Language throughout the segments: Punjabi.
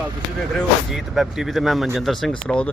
ਭਾਜੀ ਵੇਖ ਰਹੇ ਹੋ ਅਜੀਤ ਵੈਬ ਟੀਵੀ ਤੇ ਮੈਂ ਮਨਜਿੰਦਰ ਸਿੰਘ ਸਰੋਦ।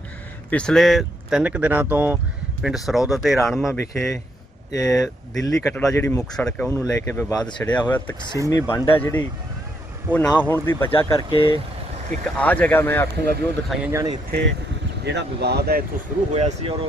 ਪਿਛਲੇ ਤਿੰਨ ਕੁ ਦਿਨਾਂ ਤੋਂ ਪਿੰਡ ਸਰੋਦ ਅਤੇ ਰਾਣਮਾ ਵਿਖੇ ਇਹ ਦਿੱਲੀ ਕਟੜਾ ਜਿਹੜੀ ਮੁੱਖ ਸੜਕ ਹੈ, ਉਹਨੂੰ ਲੈ ਕੇ ਵਿਵਾਦ ਛਿੜਿਆ ਹੋਇਆ। ਤਕਸੀਮੀ ਵੰਡ ਹੈ ਜਿਹੜੀ, ਉਹ ਨਾ ਹੋਣ ਦੀ ਵਜ੍ਹਾ ਕਰਕੇ ਇੱਕ ਆ ਜਗ੍ਹਾ ਮੈਂ ਆਖੂੰਗਾ ਵੀ ਉਹ ਦਿਖਾਈਆਂ ਜਾਣ। ਇੱਥੇ ਜਿਹੜਾ ਵਿਵਾਦ ਹੈ, ਇੱਥੋਂ ਸ਼ੁਰੂ ਹੋਇਆ ਸੀ ਔਰ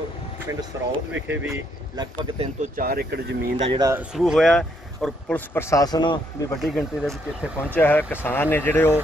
ਪਿੰਡ ਸਰੌਦ ਵਿਖੇ ਵੀ ਲਗਭਗ 3 ਤੋਂ 4 ਏਕੜ ਜ਼ਮੀਨ ਦਾ ਜਿਹੜਾ ਸ਼ੁਰੂ ਹੋਇਆ। ਔਰ ਪੁਲਿਸ ਪ੍ਰਸ਼ਾਸਨ ਵੀ ਵੱਡੀ ਗਿਣਤੀ ਦੇ ਵਿੱਚ ਇੱਥੇ ਪਹੁੰਚਿਆ ਹੈ। ਕਿਸਾਨ ਨੇ ਜਿਹੜੇ ਉਹ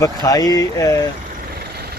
ਵਿਖਾਈ ਅਹ,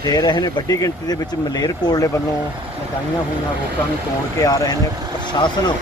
ਦੇ ਰਹੇ ਨੇ ਵੱਡੀ ਗਿਣਤੀ ਦੇ ਵਿੱਚ ਮਲੇਰਕੋਟਲੇ ਵੱਲੋਂ ਲਗਾਈਆਂ ਹੋਈਆਂ ਰੋਕਾਂ ਨੂੰ ਤੋੜ ਕੇ ਆ ਰਹੇ ਨੇ ਪ੍ਰਸ਼ਾਸਨ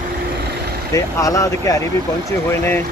ਦੇ ਆਲਾ ਅਧਿਕਾਰੀ ਵੀ ਪਹੁੰਚੇ ਹੋਏ ਨੇ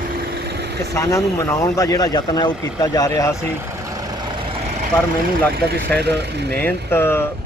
ਕਿਸਾਨਾਂ ਨੂੰ ਮਨਾਉਣ ਦਾ ਜਿਹੜਾ ਯਤਨ ਹੈ ਉਹ ਕੀਤਾ ਜਾ ਰਿਹਾ ਸੀ ਪਰ ਮੈਨੂੰ ਲੱਗਦਾ ਵੀ ਸ਼ਾਇਦ ਮਿਹਨਤ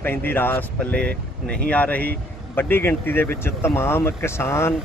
ਪੈਂਦੀ ਰਾਸ ਪੱਲੇ ਨਹੀਂ ਆ ਰਹੀ ਵੱਡੀ ਗਿਣਤੀ ਦੇ ਵਿੱਚ तमाम ਕਿਸਾਨ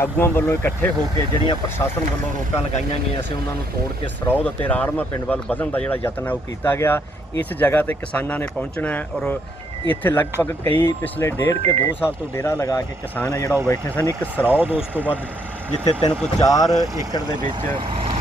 ਆਗੂਆਂ ਵੱਲੋਂ ਇਕੱਠੇ ਹੋ ਕੇ ਜਿਹੜੀਆਂ ਪ੍ਰਸ਼ਾਸਨ ਵੱਲੋਂ ਰੋਕਾਂ ਲਗਾਈਆਂ ਗਈਆਂ ਸੀ, ਉਹਨਾਂ ਨੂੰ ਤੋੜ ਕੇ ਸਰੌਦ ਅਤੇ ਰਾੜਮਾ ਪਿੰਡ ਵੱਲ ਵਧਣ ਦਾ ਜਿਹੜਾ ਯਤਨ ਹੈ ਉਹ ਕੀਤਾ ਗਿਆ। ਇਸ ਜਗ੍ਹਾ ਤੇ ਕਿਸਾਨਾਂ ਨੇ ਪਹੁੰਚਣਾ ਹੈ ਔਰ ਇੱਥੇ ਲਗਭਗ ਕਈ ਪਿਛਲੇ ਡੇਢ ਕੇ 2 ਸਾਲ ਤੋਂ ਡੇਰਾ ਲਗਾ ਕੇ ਕਿਸਾਨ ਹੈ ਜਿਹੜਾ ਉਹ ਬੈਠੇ ਸਨ। ਇੱਕ ਸਰੌਦ ਉਸ ਤੋਂ ਬਾਅਦ ਜਿੱਥੇ 3 ਤੋਂ 4 ਏਕੜ ਦੇ ਵਿੱਚ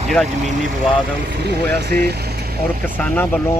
ਜਿਹੜਾ ਜ਼ਮੀਨੀ ਵਿਵਾਦ ਹੈ ਉਹ ਸ਼ੁਰੂ ਹੋਇਆ ਸੀ ਔਰ ਕਿਸਾਨਾਂ ਵੱਲੋਂ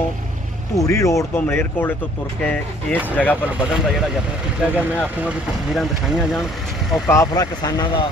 ਧੂਰੀ ਰੋਡ ਤੋਂ ਮਲੇਰਕੋਟਲੇ ਤੋਂ ਤੁਰ ਕੇ ਇਸ ਜਗ੍ਹਾ ਵੱਲ ਵਧਣ ਦਾ ਜਿਹੜਾ ਯਤਨ ਕੀਤਾ ਗਿਆ, ਮੈਂ ਆਖੂੰਗਾ ਵੀ ਤਸਵੀਰਾਂ ਦਿਖਾਈਆਂ ਜਾਣ। ਔਰ ਕਾਫਲਾ ਕਿਸਾਨਾਂ ਦਾ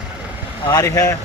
ਆ ਰਿਹਾ ਹੈ।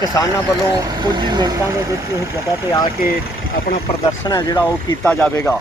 ਕਿਸਾਨਾਂ ਵੱਲੋਂ ਕੁਝ ਹੀ ਮਿੰਟਾਂ ਦੇ ਵਿੱਚ ਇਸ ਜਗ੍ਹਾ ਤੇ ਆ ਕੇ ਆਪਣਾ ਪ੍ਰਦਰਸ਼ਨ ਹੈ ਜਿਹੜਾ ਉਹ ਕੀਤਾ ਜਾਵੇਗਾ।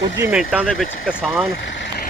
ਕੁਝ ਹੀ ਮਿੰਟਾਂ ਦੇ ਵਿੱਚ ਕਿਸਾਨ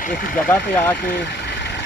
ਇਸ ਜਗ੍ਹਾ ਤੇ ਆ ਕੇ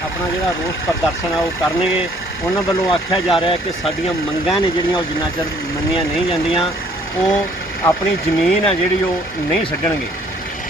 ਆਪਣਾ ਜਿਹੜਾ ਰੋਸ ਪ੍ਰਦਰਸ਼ਨ ਹੈ ਉਹ ਕਰਨਗੇ। ਉਹਨਾਂ ਵੱਲੋਂ ਆਖਿਆ ਜਾ ਰਿਹਾ ਕਿ ਸਾਡੀਆਂ ਮੰਗਾਂ ਨੇ ਜਿਹੜੀਆਂ ਉਹ ਜਿੰਨਾ ਚਿਰ ਮੰਨੀਆਂ ਨਹੀਂ ਜਾਂਦੀਆਂ, ਉਹ ਆਪਣੀ ਜ਼ਮੀਨ ਹੈ ਜਿਹੜੀ ਉਹ ਨਹੀਂ ਛੱਡਣਗੇ।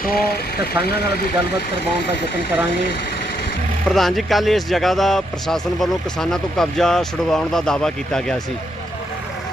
ਸੋ ਕਿਸਾਨਾਂ ਨਾਲ ਵੀ ਗੱਲਬਾਤ ਕਰਵਾਉਣ ਦਾ ਯਤਨ ਕਰਾਂਗੇ। ਪ੍ਰਧਾਨ ਜੀ ਕੱਲ ਇਸ ਜਗ੍ਹਾ ਦਾ ਪ੍ਰਸ਼ਾਸਨ ਵੱਲੋਂ ਕਿਸਾਨਾਂ ਤੋਂ ਕਬਜ਼ਾ ਛੁਡਵਾਉਣ ਦਾ ਦਾਅਵਾ ਕੀਤਾ ਗਿਆ ਸੀ।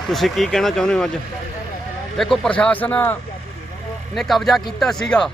ਤੁਸੀਂ ਕੀ ਕਹਿਣਾ ਚਾਹੁੰਦੇ ਹੋ ਅੱਜ? ਦੇਖੋ ਪ੍ਰਸ਼ਾਸਨ ਨੇ ਕਬਜ਼ਾ ਕੀਤਾ ਸੀਗਾ।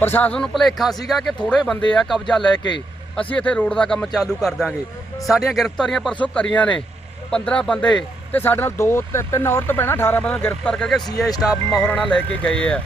ਪ੍ਰਸ਼ਾਸਨ ਨੂੰ ਭੁਲੇਖਾ ਸੀਗਾ ਕਿ ਥੋੜੇ ਬੰਦੇ ਆ ਕਬਜ਼ਾ ਲੈ ਕੇ ਅਸੀਂ ਇੱਥੇ ਰੋਡ ਦਾ ਕੰਮ ਚਾਲੂ ਕਰ ਦਾਂਗੇ। ਸਾਡੀਆਂ ਗ੍ਰਿਫਤਾਰੀਆਂ ਪਰਸੋਂ ਕਰੀਆਂ ਨੇ। 15 ਬੰਦੇ ਤੇ ਸਾਡੇ ਨਾਲ ਦੋ ਤੇ ਤਿੰਨ ਔਰਤ ਭੈਣਾਂ 18 ਬੰਦੇ ਨੂੰ ਗ੍ਰਿਫਤਾਰ ਕਰਕੇ ਸੀਆਈ ਸਟਾਫ ਮਹਾਰਾਣਾ ਲੈ ਕੇ ਗਏ ਆ।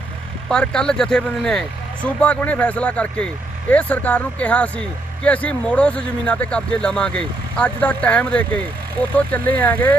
ਪਰ ਕੱਲ ਜਥੇਬੰਦੀ ਨੇ ਸੂਬਾ ਕੋਲ ਫੈਸਲਾ ਕਰਕੇ ਇਹ ਸਰਕਾਰ ਨੂੰ ਕਿਹਾ ਸੀ ਕਿ ਅਸੀਂ ਮੋੜੋ ਉਸ ਜ਼ਮੀਨਾਂ ਤੇ ਕਬਜ਼ੇ ਲਵਾਂਗੇ। ਅੱਜ ਦਾ ਟਾਈਮ ਦੇ ਕੇ ਉੱਥੋਂ ਚੱਲੇ ਆਂਗੇ।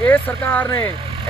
ਇਹ ਸਰਕਾਰ ਨੇ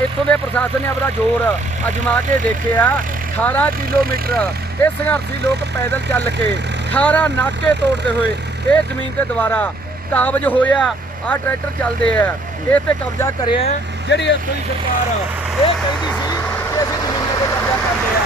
ਇੱਥੋਂ ਦੇ ਪ੍ਰਸ਼ਾਸਨ ਨੇ ਆਪਣਾ ਜ਼ੋਰ ਅਜਮਾ ਕੇ ਦੇਖਿਆ। 18 ਕਿਲੋਮੀਟਰ ਇਹ ਸੰਘਰਸ਼ੀ ਲੋਕ ਪੈਦਲ ਚੱਲ ਕੇ 18 ਨਾਕੇ ਤੋੜਦੇ ਹੋਏ ਇਹ ਜ਼ਮੀਨ ਤੇ ਦੁਬਾਰਾ ਕਾਬਜ ਹੋਇਆ। ਆ ਟਰੈਕਟਰ ਚੱਲਦੇ ਆ। ਇਹ ਤੇ ਕਬਜ਼ਾ ਕਰਿਆ ਜਿਹੜੀ ਇੱਥੋਂ ਦੀ ਸਰਕਾਰ ਉਹ ਕਹਿੰਦੀ ਸੀ ਕਿ ਅਸੀਂ ਜ਼ਮੀਨਾਂ ਤੇ ਕਬਜ਼ਾ ਕਰਦੇ ਆ।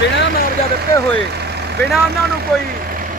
ਬਿਨਾਂ ਮੁਆਵਜ਼ਾ ਦਿੱਤੇ ਹੋਏ, ਬਿਨਾਂ ਉਹਨਾਂ ਨੂੰ ਕੋਈ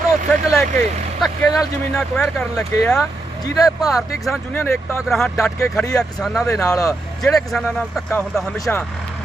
ਭਰੋਸੇ 'ਚ ਲੈ ਕੇ ਧੱਕੇ ਨਾਲ ਜ਼ਮੀਨਾਂ ਅਕਵਾਇਰ ਕਰਨ ਲੱਗੇ ਆ। ਜਿਹਦੇ ਭਾਰਤੀ ਕਿਸਾਨ ਯੂਨੀਅਨ ਏਕਤਾ ਗ੍ਰਾਹਾਂ ਡਟ ਕੇ ਖੜੀ ਆ ਕਿਸਾਨਾਂ ਦੇ ਨਾਲ। ਜਿਹੜੇ ਕਿਸਾਨਾਂ ਨਾਲ ਧੱਕਾ ਹੁੰਦਾ ਹਮੇਸ਼ਾ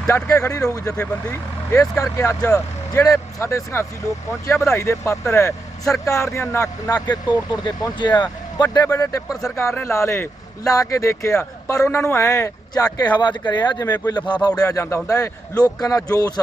ਡਟ ਕੇ ਖੜੀ ਰਹੂਗੀ ਜਥੇਬੰਦੀ। ਇਸ ਕਰਕੇ ਅੱਜ ਜਿਹੜੇ ਸਾਡੇ ਸੰਘਰਸ਼ੀ ਲੋਕ ਪਹੁੰਚੇ ਆ, ਵਧਾਈ ਦੇ ਪਾਤਰ ਹੈ। ਸਰਕਾਰ ਦੀਆਂ ਨਾਕੇ ਤੋੜ ਤੋੜ ਕੇ ਪਹੁੰਚੇ ਆ। ਵੱਡੇ ਵੱਡੇ ਟਿੱਪਰ ਸਰਕਾਰ ਨੇ ਲਾ ਲਏ, ਲਾ ਕੇ ਦੇਖਿਆ। ਪਰ ਉਹਨਾਂ ਨੂੰ ਐ ਚੱਕ ਕੇ ਹਵਾ 'ਚ ਕਰਿਆ, ਜਿਵੇਂ ਕੋਈ ਲਿਫਾਫਾ ਉੜਿਆ ਜਾਂਦਾ ਹੁੰਦਾ ਹੈ ਲੋਕਾਂ ਦਾ ਜੋਸ਼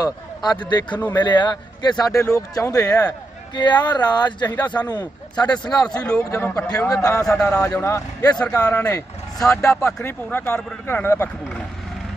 ਅੱਜ ਦੇਖਣ ਨੂੰ ਮਿਲਿਆ ਕਿ ਸਾਡੇ ਲੋਕ ਚਾਹੁੰਦੇ ਆ ਕਿ ਆਹ ਰਾਜ ਚਾਹੀਦਾ ਸਾਨੂੰ। ਸਾਡੇ ਸੰਘਰਸ਼ੀ ਲੋਕ ਜਦੋਂ ਇਕੱਠੇ ਹੋਣਗੇ ਤਾਂ ਸਾਡਾ ਰਾਜ ਆਉਣਾ। ਇਹ ਸਰਕਾਰਾਂ ਨੇ ਸਾਡਾ ਪੱਖ ਨਹੀਂ ਪੂਰਨਾ ਕਾਰਪੋਰੇਟ ਘਰਾਣੇ ਦਾ ਪੱਖ ਪੂਰਨਾ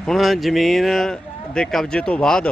ਹੁਣ ਜ਼ਮੀਨ ਦੇ ਕਬਜ਼ੇ ਤੋਂ ਬਾਅਦ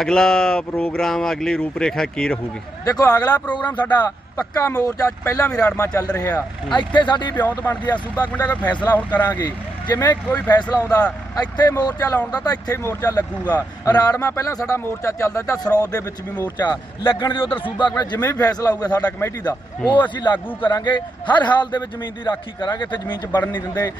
ਅਗਲਾ ਪ੍ਰੋਗਰਾਮ ਅਗਲੀ ਰੂਪਰੇਖਾ ਕੀ ਰਹੂਗੀ? ਦੇਖੋ ਅਗਲਾ ਪ੍ਰੋਗਰਾਮ ਸਾਡਾ ਪੱਕਾ ਮੋਰਚਾ ਪਹਿਲਾਂ ਵੀ ਰਾੜਮਾ ਚੱਲ ਰਿਹਾ। ਇੱਥੇ ਸਾਡੀ ਵਿਉਂਤ ਬਣਦੀ ਆ ਸੂਬਾ ਕੁੰਡਾ ਕੋਈ ਫੈਸਲਾ ਹੁਣ ਕਰਾਂਗੇ। ਜਿਵੇਂ ਕੋਈ ਫੈਸਲਾ ਆਉਂਦਾ ਇੱਥੇ ਮੋਰਚਾ ਲਾਉਣ ਦਾ ਤਾਂ ਇੱਥੇ ਮੋਰਚਾ ਲੱਗੂਗਾ। ਰਾੜਮਾ ਪਹਿਲਾਂ ਸਾਡਾ ਮੋਰਚਾ ਚੱਲਦਾ ਤਾਂ ਸਰੌਦ ਦੇ ਵਿੱਚ ਵੀ ਮੋਰਚਾ ਲੱਗਣ ਦੀ ਉਧਰ ਸੂਬਾ ਕੁੰਡਾ ਜਿਵੇਂ ਵੀ ਫੈਸਲਾ ਆਊਗਾ ਸਾਡਾ ਕਮੇਟੀ ਦਾ। ਉਹ ਅਸੀਂ ਲਾਗੂ ਕਰਾਂਗੇ। ਹਰ ਹਾਲ ਦੇ ਵਿੱਚ ਜ਼ਮੀਨ ਦੀ ਰਾਖੀ ਕਰਾਂਗੇ ਇੱਥੇ ਜ਼ਮੀਨ 'ਚ ਵੜਨ ਨਹੀਂ ਦਿੰਦੇ।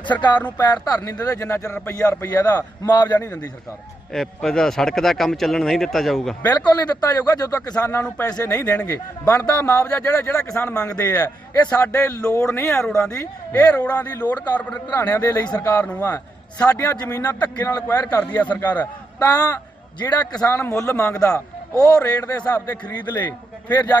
ਸਰਕਾਰ ਨੂੰ ਪੈਰ ਧਰ ਨਹੀਂ ਦਿੰਦੇ ਜਿੰਨਾ ਚਿਰ ਰੁਪਈਆ ਰੁਪਈਆ ਦਾ ਮੁਆਵਜ਼ਾ ਨਹੀਂ ਦਿੰਦੀ ਸਰਕਾਰ। ਇਹ ਪਤਾ ਸੜਕ ਦਾ ਕੰਮ ਚੱਲਣ ਨਹੀਂ ਦਿੱਤਾ ਜਾਊਗਾ। ਬਿਲਕੁਲ ਨਹੀਂ ਦਿੱਤਾ ਜਾਊਗਾ ਜਦੋਂ ਤੱਕ ਕਿਸਾਨਾਂ ਨੂੰ ਪੈਸੇ ਨਹੀਂ ਦੇਣਗੇ। ਬਣਦਾ ਮੁਆਵਜ਼ਾ ਜਿਹੜਾ ਜਿਹੜਾ ਕਿਸਾਨ ਮੰਗਦੇ ਆ। ਇਹ ਸਾਡੇ ਲੋੜ ਨਹੀਂ ਹੈ ਰੋਡਾਂ ਦੀ। ਇਹ ਰੋਡਾਂ ਦੀ ਲੋੜ ਕਾਰਪੋਰੇਟ ਘਰਾਣਿਆਂ ਦੇ ਲਈ ਸਰਕਾਰ ਨੂੰ ਆ। ਸਾਡੀਆਂ ਜ਼ਮੀਨਾਂ ਧੱਕੇ ਨਾਲ ਅਕਵਾਇਰ ਕਰਦੀ ਆ ਸਰਕਾਰ। ਤਾਂ ਜਿਹੜਾ ਕਿਸਾਨ ਮੁੱਲ ਮੰਗਦਾ ਉਹ ਰੇਟ ਦੇ ਹਿਸਾਬ ਤੇ ਖਰੀਦ ਲੇ। ਫਿਰ ਜਾ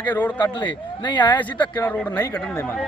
ਕੇ ਰੋਡ ਕੱਢ ਲੇ। ਨਹੀਂ ਆਏ ਅਸੀਂ ਧੱਕੇ ਨਾਲ ਰੋਡ ਨਹੀਂ ਕੱਢਣ ਦੇਵਾਂਗੇ।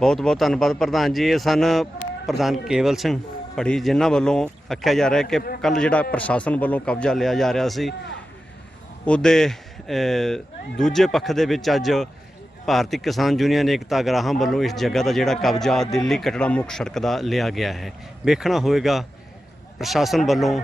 ਬਹੁਤ ਬਹੁਤ ਧੰਨਵਾਦ ਪ੍ਰਧਾਨ ਜੀ। ਇਹ ਸਨ ਪ੍ਰਧਾਨ ਕੇਵਲ ਸਿੰਘ ਪੜੀ ਜਿਨ੍ਹਾਂ ਵੱਲੋਂ ਆਖਿਆ ਜਾ ਰਿਹਾ ਕਿ ਕੱਲ ਜਿਹੜਾ ਪ੍ਰਸ਼ਾਸਨ ਵੱਲੋਂ ਕਬਜ਼ਾ ਲਿਆ ਜਾ ਰਿਹਾ ਸੀ, ਉਹਦੇ ਦੂਜੇ ਪੱਖ ਦੇ ਵਿੱਚ ਅੱਜ ਭਾਰਤੀ ਕਿਸਾਨ ਯੂਨੀਅਨ ਏਕਤਾ ਗਰਾਹਾਂ ਵੱਲੋਂ ਇਸ ਜਗ੍ਹਾ ਦਾ ਜਿਹੜਾ ਕਬਜ਼ਾ, ਦਿੱਲੀ ਕਟੜਾ ਮੁੱਖ ਸੜਕ ਦਾ ਲਿਆ ਗਿਆ ਹੈ। ਵੇਖਣਾ ਹੋਵੇਗਾ ਪ੍ਰਸ਼ਾਸਨ ਵੱਲੋਂ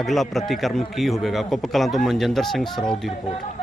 ਅਗਲਾ ਪ੍ਰਤੀਕਰਮ ਕੀ ਹੋਵੇਗਾ। ਕੁੱਪ ਕਲਾਂ ਤੋਂ ਮਨਜਿੰਦਰ ਸਿੰਘ ਸਰੌਦ ਦੀ ਰਿਪੋਰਟ।